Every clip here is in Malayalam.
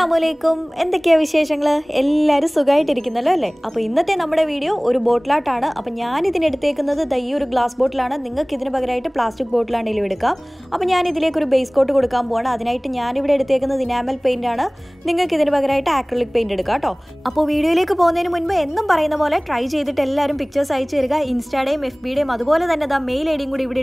അലൈക്കും എന്തൊക്കെയാണ് വിശേഷങ്ങൾ എല്ലാവരും സുഖമായിട്ടിരിക്കുന്നല്ലോ അല്ലേ? അപ്പോൾ ഇന്നത്തെ നമ്മുടെ വീഡിയോ ഒരു ബോട്ടിലാട്ടാണ്. അപ്പോൾ ഞാൻ ഇതിനെടുത്തേക്കുന്നത് ദൈ ഒരു ഗ്ലാസ് ബോട്ടിലാണ്. നിങ്ങൾക്ക് ഇതിന് പകരമായിട്ട് പ്ലാസ്റ്റിക് ബോട്ടിലാണെങ്കിലും എടുക്കാം. അപ്പോൾ ഞാൻ ഇതിലേക്ക് ഒരു ബേസ് കോട്ട് കൊടുക്കാൻ പോവാണ്. അതിനായിട്ട് ഞാനിവിടെ എടുത്തേക്കുന്നത് ഇനാമൽ പെയിന്റ് ആണ്. നിങ്ങൾക്ക് ഇതിന് പകരമായിട്ട് ആക്രലിക് പെയിന്റ് എടുക്കാം കേട്ടോ. അപ്പോൾ വീഡിയോയിലേക്ക് പോകുന്നതിന് മുൻപ് എന്നും പറയുന്ന പോലെ ട്രൈ ചെയ്തിട്ട് എല്ലാവരും പിക്ചേഴ്സ് അയച്ചു തരിക. ഇൻസ്റ്റാഡേയും എഫ് ബിയുടെയും അതുപോലെ തന്നെ ദാ മെയിൽ ഐ കൂടി ഇവിടെ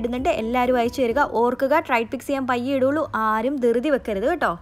ഇടുന്നുണ്ട്. എല്ലാവരും അയച്ചു തരിക. ഓർക്കുക ട്രൈ പിക്സ് ചെയ്യാൻ പയ്യെ ഇടുള്ളൂ. ആരും ധൃതി വെക്കരുത് കേട്ടോ.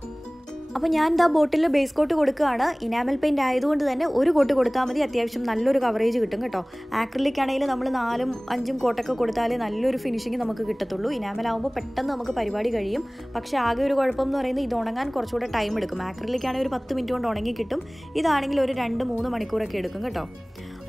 അപ്പോൾ ഞാൻ ഇതാ ബോട്ടിൽ ബേസ് കോട്ട് കൊടുക്കുകയാണ്. ഇനാമൽ പെയിന്റ് ആയതുകൊണ്ട് തന്നെ ഒരു കോട്ട് കൊടുത്താൽ മതി. അത്യാവശ്യം നല്ലൊരു കവറേജ് കിട്ടും കേട്ടോ. ആക്രിലിക് ആണെങ്കിൽ നമ്മൾ നാലും അഞ്ചും കോട്ടൊക്കെ കൊടുത്താലേ നല്ലൊരു ഫിനിഷിങ് നമുക്ക് കിട്ടത്തുള്ളൂ. ഇനാമൽ ആകുമ്പോൾ പെട്ടെന്ന് നമുക്ക് പരിപാടി കഴിയും. പക്ഷേ ആകെ ഒരു കുഴപ്പം എന്ന് പറയുന്നത് ഇത് ഉണങ്ങാൻ കുറച്ചുകൂടെ ടൈം എടുക്കും. ആക്രിലിക് ആണെങ്കിൽ ഒരു പത്ത് മിനിറ്റ് കൊണ്ട് ഉണങ്ങി കിട്ടും. ഇതാണെങ്കിൽ ഒരു രണ്ട് മൂന്ന് മണിക്കൂറൊക്കെ എടുക്കും കേട്ടോ.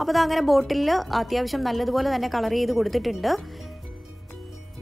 അപ്പോൾ അത് അങ്ങനെ ബോട്ടിൽ അത്യാവശ്യം നല്ലതുപോലെ തന്നെ കളർ ചെയ്ത് കൊടുത്തിട്ടുണ്ട്.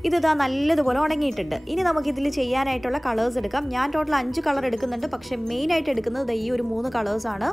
ഇത് ഇതാ നല്ലതുപോലെ ഉണങ്ങിയിട്ടുണ്ട്. ഇനി നമുക്ക് ഇതിൽ ചെയ്യാനായിട്ടുള്ള കളേഴ്സ് എടുക്കാം. ഞാൻ ടോട്ടൽ അഞ്ച് കളർ എടുക്കുന്നുണ്ട്. പക്ഷേ മെയിനായിട്ട് എടുക്കുന്നത് ഈ ഒരു മൂന്ന് കളേഴ്സാണ്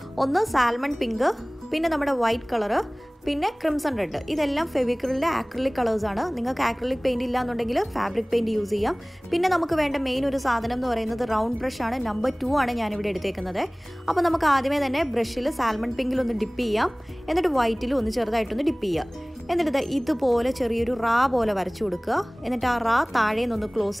ഒന്ന് സാൽമൺ പിങ്ക് പിന്നെ നമ്മുടെ വൈറ്റ് കളറ് പിന്നെ ക്രിംസൺ റെഡ് ഇതെല്ലാം ഫെവിക്രിലിന്റെ ആക്രിലിക് കളേഴ്സാണ് നിങ്ങൾക്ക് ആക്രിലിക് ഇല്ല എന്നുണ്ടെങ്കിൽ ഫാബ്രിക് പെയിന്റ് യൂസ് ചെയ്യാം. പിന്നെ നമുക്ക് വേണ്ട മെയിൻ ഒരു സാധനം എന്ന് പറയുന്നത് റൗണ്ട് ബ്രഷ് ആണ്. നമ്പർ ടു ആണ് ഞാനിവിടെ എടുത്തേക്കുന്നത്. അപ്പോൾ നമുക്ക് ആദ്യമേ തന്നെ ബ്രഷിൽ സാൽമൺ പിങ്കിൽ ഒന്ന് ഡിപ്പ് ചെയ്യാം. എന്നിട്ട് വൈറ്റിൽ ഒന്ന് ചെറുതായിട്ടൊന്ന് ഡിപ്പ് ചെയ്യാം. എന്നിട്ട് ഇതുപോലെ ചെറിയൊരു റാ പോലെ വരച്ചു കൊടുക്കുക. എന്നിട്ട് ആ റാ താഴെ നിന്നൊന്ന് ക്ലോസ്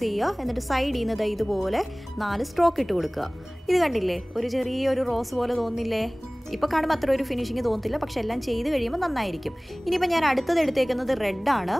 ചെയ്യുക. എന്നിട്ട് സൈഡിൽ നിന്ന് ഇതുപോലെ നാല് സ്ട്രോക്ക് ഇട്ട് കൊടുക്കുക. ഇത് കണ്ടില്ലേ? ഒരു ചെറിയൊരു റോസ് പോലെ തോന്നില്ലേ? ഇപ്പോൾ കാണുമ്പോൾ അത്ര ഒരു ഫിനിഷിങ് തോന്നത്തില്ല. പക്ഷെ എല്ലാം ചെയ്ത് കഴിയുമ്പോൾ നന്നായിരിക്കും. ഇനിയിപ്പോൾ ഞാൻ അടുത്തത് എടുത്തേക്കുന്നത് റെഡാണ്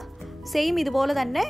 സെയിം ഇതുപോലെ തന്നെ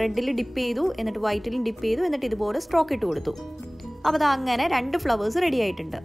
റെഡിൽ ഡിപ്പ് ചെയ്തു എന്നിട്ട് വൈറ്റിലും ഡിപ്പ് ചെയ്തു എന്നിട്ട് ഇതുപോലെ സ്ട്രോക്ക് ഇട്ട് കൊടുത്തു. അപ്പോൾ അത് അങ്ങനെ രണ്ട് ഫ്ലവേഴ്സ് റെഡി ആയിട്ടുണ്ട്.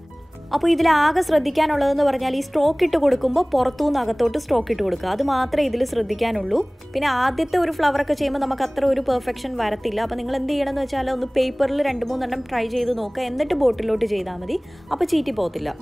അപ്പോൾ ഇതിലാകെ ശ്രദ്ധിക്കാനുള്ളതെന്ന് പറഞ്ഞാൽ ഈ സ്ട്രോക്ക് ഇട്ട് കൊടുക്കുമ്പോൾ പുറത്തുനിന്ന് അകത്തോട്ട് സ്ട്രോക്ക് ഇട്ട് കൊടുക്കുക. അത് മാത്രമേ ഇതിൽ ശ്രദ്ധിക്കാനുള്ളൂ. പിന്നെ ആദ്യത്തെ ഒരു ഫ്ലവറൊക്കെ ചെയ്യുമ്പോൾ നമുക്ക് അത്ര ഒരു പെർഫെക്ഷൻ വരത്തില്ല. അപ്പോൾ നിങ്ങൾ എന്ത് ചെയ്യണമെന്ന് വെച്ചാൽ ഒന്ന് പേപ്പറിൽ രണ്ട് മൂന്നെണ്ണം ട്രൈ ചെയ്ത് നോക്കുക. എന്നിട്ട് ബോട്ടിലോട്ട് ചെയ്താൽ മതി. അപ്പോൾ ചീറ്റി പോകത്തില്ല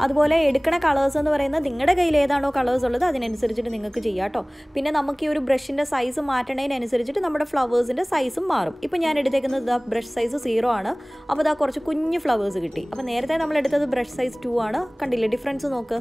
അതുപോലെ എടുക്കണ കളേഴ്സ് എന്ന് പറയുന്നത് നിങ്ങളുടെ കയ്യിൽ ഏതാണോ കളേഴ്സ് ഉള്ളത് അതിനനുസരിച്ചിട്ട് നിങ്ങൾക്ക് ചെയ്യാം കേട്ടോ പിന്നെ നമുക്ക് ഈ ഒരു ബ്രഷിന്റെ സൈസ് മാറ്റണതിനനുസരിച്ചിട്ട് നമ്മുടെ ഫ്ലവേഴ്സിന്റെ സൈസും മാറും. ഇപ്പോൾ ഞാൻ എടുത്തേക്കുന്നത് ബ്രഷ് സൈസ് സീറോ ആണ്. അപ്പോൾ ഇതാ കുറച്ച് കുഞ്ഞ് ഫ്ലവേഴ്സ് കിട്ടി. അപ്പോൾ നേരത്തെ നമ്മൾ എടുത്തത് ബ്രഷ് സൈസ് ടു ആണ്. കണ്ടില്ലേ ഡിഫറൻസ് നോക്ക്?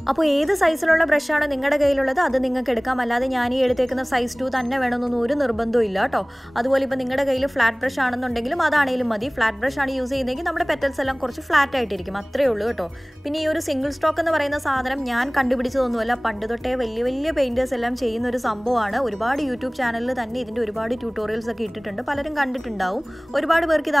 അപ്പോൾ ഏത് സൈസിലുള്ള ബ്രഷാണ് നിങ്ങളുടെ കയ്യിലുള്ളത് അത് നിങ്ങൾക്ക് എടുക്കാം. അല്ലാതെ ഞാൻ ഈ എടുത്തേക്കുന്ന സൈസ് ടു തന്നെ വേണമെന്നൊന്നും ഒരു നിർബന്ധവും ഇല്ല കേട്ടോ. അതുപോലെ ഇപ്പോൾ നിങ്ങളുടെ കയ്യിൽ ഫ്ലാറ്റ് ബ്രഷ് ആണെന്നുണ്ടെങ്കിലും അതാണെങ്കിലും മതി. ഫ്ലാറ്റ് ബ്രഷ് ആണ് യൂസ് ചെയ്യുന്നതെങ്കിൽ നമ്മുടെ പെറ്റൽസ് എല്ലാം കുറച്ച് ഫ്ലാറ്റ് ആയിട്ടിരിക്കും. അത്രേ ഉള്ളൂ കേട്ടോ. പിന്നെ ഈ ഒരു സിംഗിൾ സ്റ്റോക്ക് എന്ന് പറയുന്ന സാധനം ഞാൻ കണ്ടുപിടിച്ചതൊന്നുമല്ല. പണ്ട് തൊട്ടേ വലിയ വലിയ പെയിന്റേഴ്സ് എല്ലാം ചെയ്യുന്ന ഒരു സംഭവമാണ്. ഒരുപാട് യൂട്യൂബ് ചാനലിൽ തന്നെ ഇതിന്റെ ഒരുപാട് ട്യൂട്ടോറിയൽസ് ഒക്കെ ഇട്ടിട്ടുണ്ട്. പലരും കണ്ടിട്ടുണ്ടാവും. ഒരുപാട് പേർക്ക് ഇത്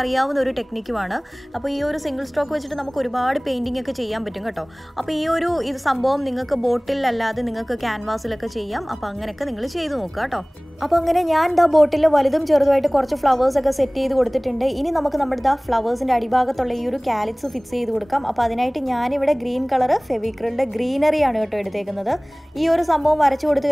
അറിയാവുന്ന ഒരു ടെക്നിക്കുമാണ് അപ്പോൾ ഈ ഒരു സിംഗിൾ സ്റ്റോക്ക് വെച്ചിട്ട് നമുക്ക് ഒരുപാട് പെയിന്റിംഗ് ഒക്കെ ചെയ്യാൻ പറ്റും കേട്ടോ. അപ്പോൾ ഈ ഒരു ഇത് സംഭവം നിങ്ങൾക്ക് ബോട്ടിലല്ലാതെ നിങ്ങൾക്ക് ക്യാൻവാസിലൊക്കെ ചെയ്യാം. അപ്പോൾ അങ്ങനെയൊക്കെ നിങ്ങൾ ചെയ്ത് നോക്കുക കേട്ടോ. അപ്പോൾ അങ്ങനെ ഞാൻ ദാ ബോട്ടിൽ വലുതും ചെറുതുമായിട്ട് കുറച്ച് ഫ്ലവേഴ്സ് ഒക്കെ സെറ്റ് ചെയ്ത് കൊടുത്തിട്ടുണ്ട്. ഇനി നമുക്ക് നമ്മുടെ ദാ ഫ്ലവേഴ്സിന്റെ അടിഭാഗത്തുള്ള ഈ ഒരു കാലിറ്റ്സ് ഫിക്സ് ചെയ്ത് കൊടുക്കാം. അപ്പോൾ അതിനായിട്ട് ഞാനിവിടെ ഗ്രീൻ കളർ ഫെവിക്രിലിന്റെ ഗ്രീനറി ആണ് കേട്ടോ എടുത്തേക്കുന്നത്. ഈ ഒരു സംഭവം വരച്ചു കൊടുത്തു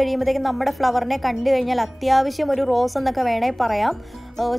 കഴിയുമ്പോഴത്തേക്കും നമ്മുടെ ഫ്ലവറിനെ കണ്ടു കഴിഞ്ഞാൽ അത്യാവശ്യം ഒരു റോസ് എന്നൊക്കെ വേണേൽ പറയാം.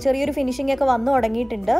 ചെറിയൊരു ഫിനിഷിംഗ് ഒക്കെ വന്നു തുടങ്ങിയിട്ടുണ്ട്.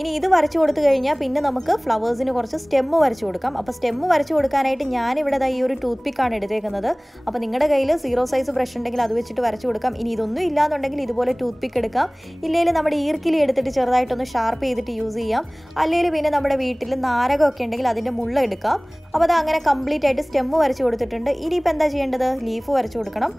ഇനി ഇത് വരച്ചു കൊടുത്തു കഴിഞ്ഞാൽ പിന്നെ നമുക്ക് ഫ്ലവേഴ്സിന് കുറച്ച് സ്റ്റെമ്മ് വരച്ചു കൊടുക്കാം. അപ്പോൾ സ്റ്റെമ്മ് വരച്ചു കൊടുക്കാനായിട്ട് ഞാനിവിടെ ഈ ഒരു ടൂത്ത് പിക്കാണ് എടുത്തേക്കുന്നത്. അപ്പോൾ നിങ്ങളുടെ കയ്യിൽ സീറോ സൈസ് ബ്രഷ് ഉണ്ടെങ്കിൽ അത് വെച്ചിട്ട് വരച്ചു കൊടുക്കാം. ഇനി ഇതൊന്നും ഇല്ലാന്നുണ്ടെങ്കിൽ ഇതുപോലെ ടൂത്ത് പിക്ക് എടുക്കാം. ഇല്ലെങ്കിൽ നമ്മുടെ ഈർക്കിലി എടുത്തിട്ട് ചെറുതായിട്ടൊന്ന് ഷാർപ്പ് ചെയ്തിട്ട് യൂസ് ചെയ്യാം. അല്ലെങ്കിൽ പിന്നെ നമ്മുടെ വീട്ടിൽ നാരകമൊക്കെ ഉണ്ടെങ്കിൽ അതിന്റെ മുള്ള എടുക്കാം. അപ്പോൾ അത് അങ്ങനെ കംപ്ലീറ്റ് ആയിട്ട് സ്റ്റെമ്മ് വരച്ചു കൊടുത്തിട്ടുണ്ട്. ഇനിയിപ്പോൾ എന്താ ചെയ്യേണ്ടത്? ലീഫ് വരച്ചു കൊടുക്കണം.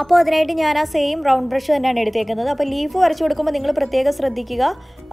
അപ്പോൾ അതിനായിട്ട് ഞാൻ ആ സെയിം റൗണ്ട് ബ്രഷ് തന്നെയാണ് എടുത്തേക്കുന്നത്. അപ്പോൾ ലീഫ് വരച്ചു കൊടുക്കുമ്പോൾ നിങ്ങൾ പ്രത്യേകം ശ്രദ്ധിക്കുക.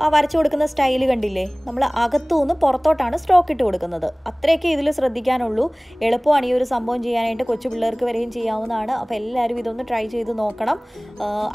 ആ വരച്ചു കൊടുക്കുന്ന സ്റ്റൈൽ കണ്ടില്ലേ? നമ്മൾ അകത്തുനിന്ന് പുറത്തോട്ടാണ് സ്ട്രോക്ക് ഇട്ട് കൊടുക്കുന്നത്. അത്രയൊക്കെ ഇതിൽ ശ്രദ്ധിക്കാനുള്ളൂ. എളുപ്പമാണ് ഈ ഒരു സംഭവം ചെയ്യാനായിട്ട് കൊച്ചു പിള്ളേർക്ക് വരെയും ചെയ്യാവുന്നതാണ്. അപ്പോൾ എല്ലാവരും ഇതൊന്ന് ട്രൈ ചെയ്ത് നോക്കണം.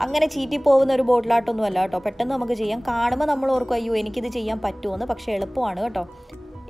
അങ്ങനെ ചീറ്റി പോകുന്ന ഒരു ബോട്ടിലാട്ടൊന്നും അല്ല കേട്ടോ. പെട്ടെന്ന് നമുക്ക് ചെയ്യാം. കാണുമ്പോൾ നമ്മൾ ഓർക്കും അയ്യോ എനിക്കിത് ചെയ്യാൻ പറ്റുമെന്ന്. പക്ഷേ എളുപ്പമാണ് കേട്ടോ.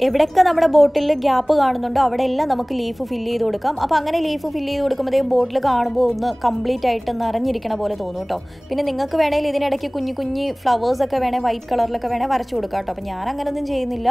എവിടെയൊക്കെ നമ്മുടെ ബോട്ടിൽ ഗ്യാപ്പ് കാണുന്നുണ്ടോ അവിടെ എല്ലാം നമുക്ക് ലീഫ് ഫില്ല് ചെയ്ത് കൊടുക്കാം. അപ്പോൾ അങ്ങനെ ലീഫ് ഫില്ല് ചെയ്ത് കൊടുക്കുമ്പോഴത്തേക്കും ബോട്ടിൽ കാണുമ്പോൾ ഒന്ന് കംപ്ലീറ്റ് ആയിട്ട് നിറഞ്ഞിരിക്കണ പോലെ തോന്നും കേട്ടോ. പിന്നെ നിങ്ങൾക്ക് വേണമെങ്കിൽ ഇതിനിടയ്ക്ക് കുഞ്ഞു കുഞ്ഞു ഫ്ലവേഴ്സ് ഒക്കെ വേണേൽ വൈറ്റ് കളറിലൊക്കെ വേണേൽ വരച്ചു കൊടുക്കാം കേട്ടോ. അപ്പോൾ ഞാൻ അങ്ങനെയൊന്നും ചെയ്യുന്നില്ല.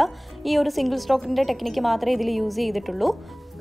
ഈ ഒരു സിംഗിൾ സ്ട്രോക്കിന്റെ ടെക്നിക്ക് മാത്രമേ ഇതിൽ യൂസ് ചെയ്തിട്ടുള്ളൂ.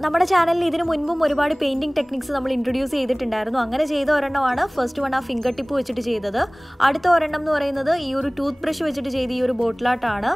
നമ്മുടെ ചാനലിൽ ഇതിനു മുൻപും ഒരുപാട് പെയിന്റിംഗ് ടെക്നിക്സ് നമ്മൾ ഇൻട്രൊഡ്യൂസ് ചെയ്തിട്ടുണ്ടായിരുന്നു. അങ്ങനെ ചെയ്ത ഒരെണ്ണമാണ് ഫസ്റ്റ് വൺ ആ ഫിംഗർ ടിപ്പ് വെച്ചിട്ട് ചെയ്തത്. അടുത്ത ഒരെണ്ണം എന്ന് പറയുന്നത് ഈ ഒരു ടൂത്ത് ബ്രഷ് വെച്ചിട്ട് ചെയ്ത ഈ ഒരു ബോട്ടിലാട്ടാണ്.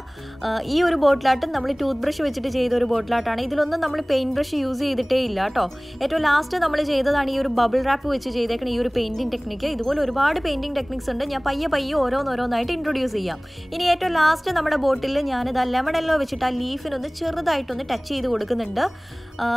ഈ ഒരു ബോട്ടിലാട്ട് നമ്മൾ ടൂത്ത് ബ്രഷ് വെച്ചിട്ട് ചെയ്ത ഒരു ബോട്ടിലാട്ടാണ്. ഇതിലൊന്നും നമ്മൾ പെയിന്റ് ബ്രഷ് യൂസ് ചെയ്തിട്ടേ ഇല്ല കേട്ടോ. ഏറ്റവും ലാസ്റ്റ് നമ്മൾ ചെയ്തതാണ് ഈ ഒരു ബബിൾ റാപ്പ് വെച്ച് ചെയ്തേക്കുന്ന ഈ ഒരു പെയിന്റിംഗ് ടെക്നിക്ക് ഇതുപോലെ ഒരുപാട് പെയിന്റിംഗ് ടെക്നിക്സ് ഉണ്ട്. ഞാൻ പയ്യെ പയ്യെ ഓരോന്നോരോന്നായിട്ട് ഇൻട്രൊഡ്യൂസ് ചെയ്യാം. ഇനി ഏറ്റവും ലാസ്റ്റ് നമ്മുടെ ബോട്ടിൽ ഞാനിത് ലെമൺ എല്ലോ വെച്ചിട്ട് ആ ലീഫിനൊന്ന് ചെറുതായിട്ടൊന്ന് ടച്ച് ചെയ്ത് കൊടുക്കുന്നുണ്ട്.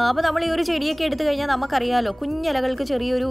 അപ്പോൾ നമ്മൾ ഈ ഒരു ചെടിയൊക്കെ എടുത്തു കഴിഞ്ഞാൽ നമുക്കറിയാമല്ലോ കുഞ്ഞിലകൾക്ക് ചെറിയൊരു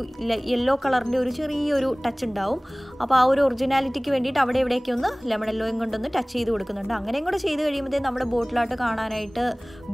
യെല്ലോ കളറിന്റെ ഒരു ചെറിയൊരു ടച്ച് ഉണ്ടാവും. അപ്പോൾ ആ ഒരു ഒറിജിനാലിറ്റിക്ക് വേണ്ടിയിട്ട് അവിടെ ഇവിടെയൊക്കെ ഒന്ന് ലെമൺ യെല്ലോയും കൊണ്ടൊന്ന് ടച്ച് ചെയ്ത് കൊടുക്കുന്നുണ്ട്. അങ്ങനെയും കൂടെ ചെയ്ത് കഴിയുമ്പോഴത്തേ നമ്മുടെ ബോട്ടിലായിട്ട് കാണാനായിട്ട്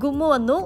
ഗുമ്മു വന്നു.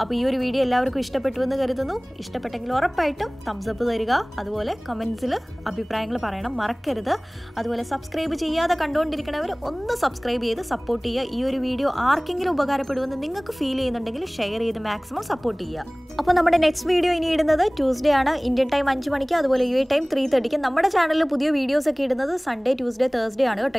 അപ്പോൾ ഈ ഒരു വീഡിയോ എല്ലാവർക്കും ഇഷ്ടപ്പെട്ടു എന്ന് കരുതുന്നു. ഇഷ്ടപ്പെട്ടെങ്കിൽ ഉറപ്പായിട്ടും തംസപ്പ് തരിക. അതുപോലെ കമൻസിൽ അഭിപ്രായങ്ങൾ പറയണം. മറക്കരുത്. അതുപോലെ സബ്സ്ക്രൈബ് ചെയ്യാതെ കണ്ടുകൊണ്ടിരിക്കണവർ ഒന്ന് സബ്സ്ക്രൈബ് ചെയ്ത് സപ്പോർട്ട് ചെയ്യുക. ഈ ഒരു വീഡിയോ ആർക്കെങ്കിലും ഉപകാരപ്പെടുമെന്ന് നിങ്ങൾക്ക് ഫീൽ ചെയ്യുന്നുണ്ടെങ്കിൽ ഷെയർ ചെയ്ത് മാക്സിമം സപ്പോർട്ട് ചെയ്യുക. അപ്പോൾ നമ്മുടെ നെക്സ്റ്റ് വീഡിയോ ഇനി ഇടുന്നത് ട്യൂസ്ഡേ ആണ്. ഇന്ത്യൻ ടൈം അഞ്ച് മണിക്ക് അതുപോലെ യു എ ടൈം ത്രീ തേർട്ടിക്ക് നമ്മുടെ ചാനലിൽ പുതിയ വീഡിയോസ് ഒക്കെ ഇടുന്നത് സൺഡേ ട്യൂസ്ഡേ തേഴ്സ്ഡേ ആണ് കേട്ടോ.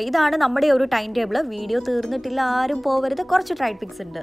ഇതാണ് നമ്മുടെ ഒരു ടൈം ടേബിൾ വീഡിയോ തീർന്നിട്ടില്ല ആരും പോവരുത്. കുറച്ച് ട്രൈഡ് പിക്സ് ഉണ്ട്.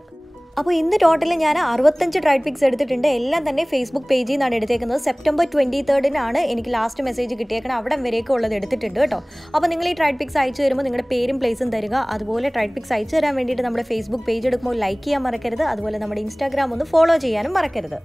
അപ്പോൾ ഇന്ന് ടോട്ടൽ ഞാൻ അറുപത്തഞ്ച് ട്രൈഡ് പിക്സ് എടുത്തിട്ടുണ്ട്. എല്ലാം തന്നെ ഫേസ്ബുക്ക് പേജിൽ നിന്നാണ് എടുത്തേക്കുന്നത്. സെപ്റ്റംബർ ട്വന്റി തേർഡിനാണ് എനിക്ക് ലാസ്റ്റ് മെസ്സേജ് കിട്ടിയേക്കണം അവിടെ വരെയൊക്കെ ഉള്ളത് എടുത്തിട്ടുണ്ട് കേട്ടോ. അപ്പോൾ നിങ്ങൾ ഈ ട്രൈഡ് പിക്സ് അയച്ചു തരുമ്പോൾ നിങ്ങളുടെ പേരും പ്ലേസും തരിക. അതുപോലെ ട്രൈഡ് പിക്സ് അയച്ചു തരാൻ വേണ്ടിയിട്ട് നമ്മുടെ ഫേസ്ബുക്ക് പേജ് എടുക്കുമ്പോൾ ലൈക്ക് ചെയ്യാൻ മറക്കരുത്. അതുപോലെ നമ്മുടെ ഇൻസ്റ്റാഗ്രാം ഒന്ന് ഫോളോ ചെയ്യാനും മറക്കരുത്.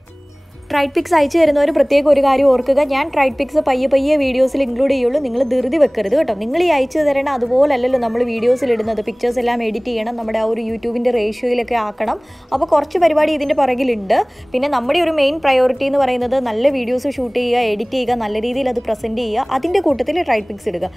ട്രൈഡ് പിക്സ് അയച്ചു തരുന്നവർ പ്രത്യേകം ഒരു കാര്യം ഓർക്കുക. ഞാൻ ട്രൈഡ് പിക്സ് പയ്യെ പയ്യെ വീഡിയോസിൽ ഇൻക്ലൂഡ് ചെയ്യുള്ളൂ. നിങ്ങൾ ധൃതി വെക്കരുത് കേട്ടോ. നിങ്ങൾ ഈ അയച്ചു തരണം അതുപോലല്ലല്ലോ നമ്മൾ വീഡിയോസിൽ ഇടുന്നത്. പിക്ചേഴ്സ് എല്ലാം എഡിറ്റ് ചെയ്യണം. നമ്മുടെ ആ ഒരു യൂട്യൂബിന്റെ റേഷ്യോയിലൊക്കെ ആക്കണം. അപ്പോൾ കുറച്ച് പരിപാടി ഇതിന്റെ പുറകിലുണ്ട്. പിന്നെ നമ്മുടെ ഒരു മെയിൻ പ്രയോറിറ്റി എന്ന് പറയുന്നത് നല്ല വീഡിയോസ് ഷൂട്ട് ചെയ്യുക എഡിറ്റ് ചെയ്യുക നല്ല രീതിയിൽ അത് പ്രസന്റ് ചെയ്യുക അതിന്റെ കൂട്ടത്തിൽ ട്രൈഡ് പിക്സ് ഇടുക.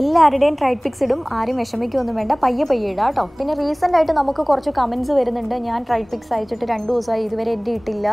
എല്ലാവരുടെയും ട്രൈഡ് പിക്സ് ഇടും. ആരും വിഷമിക്കൊന്നും വേണ്ട. പയ്യെ പയ്യെ ഇടുക കേട്ടോ. പിന്നെ റീസെന്റ് ആയിട്ട് നമുക്ക് കുറച്ച് കമൻസ് വരുന്നുണ്ട്. ഞാൻ ട്രൈഡ് പിക്സ് അയച്ചിട്ട് രണ്ട് ദിവസമായി ഇതുവരെ എന്റെ ഇട്ടില്ല.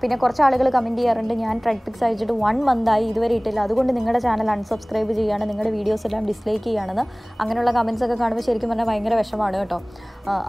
പിന്നെ കുറച്ച് ആളുകൾ കമന്റ് ചെയ്യാറുണ്ട്. ഞാൻ ട്രെഡ് പിക്സ് അയച്ചിട്ട് വൺ മന്തായി ഇതുവരെ ഇട്ടില്ല. അതുകൊണ്ട് നിങ്ങളുടെ ചാനൽ അൺസബ്സ്ക്രൈബ് ചെയ്യുകയാണ്. നിങ്ങളുടെ വീഡിയോസ് എല്ലാം ഡിസ്ലൈക്ക് ചെയ്യുകയാണെന്ന് അങ്ങനെയുള്ള കമൻസ് ഒക്കെ കാണുമ്പോൾ ശരിക്കും പറഞ്ഞാൽ ഭയങ്കര വിഷമാണ് കേട്ടോ.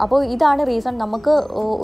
അപ്പോൾ ഇതാണ് റീസൺ നമുക്ക്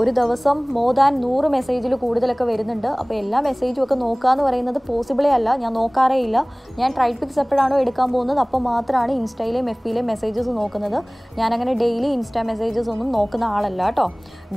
ഒരു ദിവസം മോർ ദാൻ നൂറ് മെസ്സേജിൽ കൂടുതലൊക്കെ വരുന്നുണ്ട്. അപ്പോൾ എല്ലാ മെസ്സേജും ഒക്കെ നോക്കുക എന്ന് പറയുന്നത് പോസിബിളേ അല്ല. ഞാൻ നോക്കാറേ ഇല്ല. ഞാൻ ട്രൈഡ് പിക്സ് എപ്പോഴാണോ എടുക്കാൻ പോകുന്നത് അപ്പോൾ മാത്രമാണ് ഇൻസ്റ്റയിലെയും എഫ് പിയിലെയും മെസ്സേജസ് നോക്കുന്നത്. ഞാനങ്ങനെ ഡെയിലി ഇൻസ്റ്റാ മെസ്സേജസ് ഒന്നും നോക്കുന്ന ആളല്ല കേട്ടോ.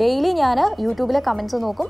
ഡെയിലി ഞാൻ യൂട്യൂബിലെ കമൻസ് നോക്കും.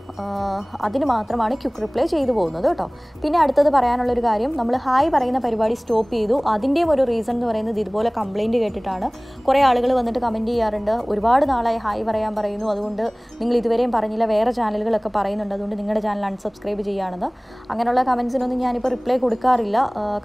അതിന് അതിന് മാത്രമാണ് ക്യുക്ക് റിപ്ലൈ ചെയ്തു പോകുന്നത് കേട്ടോ. പിന്നെ അടുത്തത് പറയാനുള്ളൊരു കാര്യം നമ്മൾ ഹായ് പറയുന്ന പരിപാടി സ്റ്റോപ്പ് ചെയ്തു. അതിന്റെയും ഒരു റീസൺ എന്ന് പറയുന്നത് ഇതുപോലെ കംപ്ലയിന്റ് കേട്ടിട്ടാണ്. കുറേ ആളുകൾ വന്നിട്ട് കമന്റ് ചെയ്യാറുണ്ട്. ഒരുപാട് നാളായി ഹായ് പറയാൻ പറയുന്നു. അതുകൊണ്ട് നിങ്ങൾ ഇതുവരെയും പറഞ്ഞില്ല. വേറെ ചാനലുകളൊക്കെ പറയുന്നുണ്ട്. അതുകൊണ്ട് നിങ്ങളുടെ ചാനൽ അൺസബ്സ്ക്രൈബ് ചെയ്യുകയാണെന്ന്. അങ്ങനെയുള്ള കമൻസിനൊന്നും ഞാനിപ്പോൾ റിപ്ലൈ കൊടുക്കാറില്ല.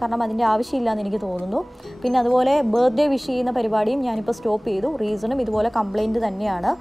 കാരണം അതിന്റെ ആവശ്യമില്ല എന്ന് എനിക്ക് തോന്നുന്നു. പിന്നെ അതുപോലെ ബർത്ത്ഡേ വിഷ് ചെയ്യുന്ന പരിപാടിയും ഞാനിപ്പോൾ സ്റ്റോപ്പ് ചെയ്തു. റീസണും ഇതുപോലെ കംപ്ലയിന്റ് തന്നെയാണ്.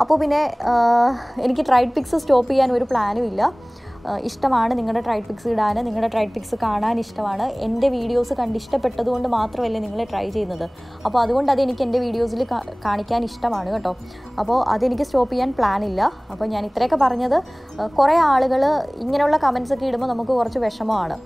അപ്പോൾ പിന്നെ എനിക്ക് ട്രൈഡ് പിക്സ് സ്റ്റോപ്പ് ചെയ്യാൻ ഒരു പ്ലാനും ഇല്ല. ഇഷ്ടമാണ് നിങ്ങളുടെ ട്രൈഡ് പിക്സ് ഇടാൻ നിങ്ങളുടെ ട്രൈഡ് പിക്സ് കാണാൻ ഇഷ്ടമാണ്. എന്റെ വീഡിയോസ് കണ്ട് ഇഷ്ടപ്പെട്ടതുകൊണ്ട് മാത്രമല്ലേ നിങ്ങൾ ട്രൈ ചെയ്യുന്നത്. അപ്പോൾ അതുകൊണ്ട് അത് എനിക്ക് എന്റെ വീഡിയോസിൽ കാണിക്കാൻ ഇഷ്ടമാണ് കേട്ടോ. അപ്പോൾ അതെനിക്ക് സ്റ്റോപ്പ് ചെയ്യാൻ പ്ലാൻ ഇല്ല. അപ്പോൾ ഞാൻ ഇത്രയൊക്കെ പറഞ്ഞത് കുറേ ആളുകൾ ഇങ്ങനെയുള്ള കമൻസ് ഒക്കെ ഇടുമ്പോൾ നമുക്ക് കുറച്ച് വിഷമമാണ്.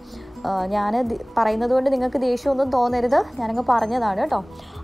ഞാൻ പറയുന്നത് കൊണ്ട് നിങ്ങൾക്ക് ദേഷ്യമൊന്നും തോന്നരുത്. ഞാനങ്ങ് പറഞ്ഞതാണ് കേട്ടോ.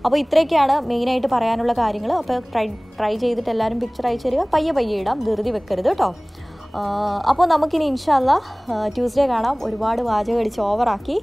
അപ്പോൾ ഇത്രയൊക്കെയാണ് മെയിനായിട്ട് പറയാനുള്ള കാര്യങ്ങൾ അപ്പോൾ ട്രൈ ട്രൈ ചെയ്തിട്ട് എല്ലാവരും പിക്ചർ അയച്ചു തരിക. പയ്യെ പയ്യെ ഇടാം. ധൃതി വെക്കരുത് കേട്ടോ. അപ്പോൾ നമുക്കിനി ഇൻഷാല്ല ട്യൂസ്ഡേ കാണാം. ഒരുപാട് വാചകം അടിച്ച് ഓവറാക്കി.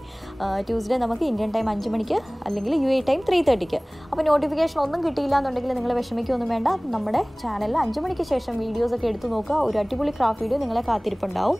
ട്യൂസ്ഡേ നമുക്ക് ഇന്ത്യൻ ടൈം അഞ്ച് മണിക്ക് അല്ലെങ്കിൽ യു എ ടൈം ത്രീ തേർട്ടിക്ക്. അപ്പോൾ നോട്ടിഫിക്കേഷൻ ഒന്നും കിട്ടിയില്ല എന്നുണ്ടെങ്കിൽ നിങ്ങൾ വിഷമിക്കൊന്നും വേണ്ട. നമ്മുടെ ചാനലിൽ അഞ്ച് മണിക്ക് ശേഷം വീഡിയോസൊക്കെ എടുത്തു നോക്കുക. ഒരു അടിപൊളി ക്രാഫ്റ്റ് വീഡിയോ നിങ്ങളെ കാത്തിരിപ്പുണ്ടാവും.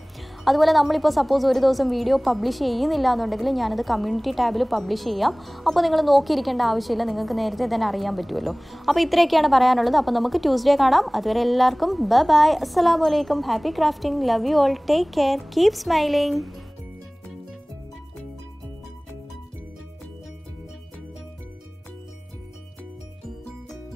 അതുപോലെ നമ്മളിപ്പോൾ സപ്പോസ് ഒരു ദിവസം വീഡിയോ പബ്ലിഷ് ചെയ്യുന്നില്ല എന്നുണ്ടെങ്കിൽ ഞാനത് കമ്മ്യൂണിറ്റി ടാബിൽ പബ്ലിഷ് ചെയ്യാം. അപ്പോൾ നിങ്ങൾ നോക്കിയിരിക്കേണ്ട ആവശ്യമില്ല. നിങ്ങൾക്ക് നേരത്തെ തന്നെ അറിയാൻ പറ്റുമല്ലോ. അപ്പോൾ ഇത്രയൊക്കെയാണ് പറയാനുള്ളത്. അപ്പോൾ നമുക്ക് ട്യൂസ്ഡേ കാണാം. അതുവരെ എല്ലാവർക്കും ബൈ ബൈ അസ്സാം വലൈക്കും happy crafting. Love you all. Take care. Keep smiling.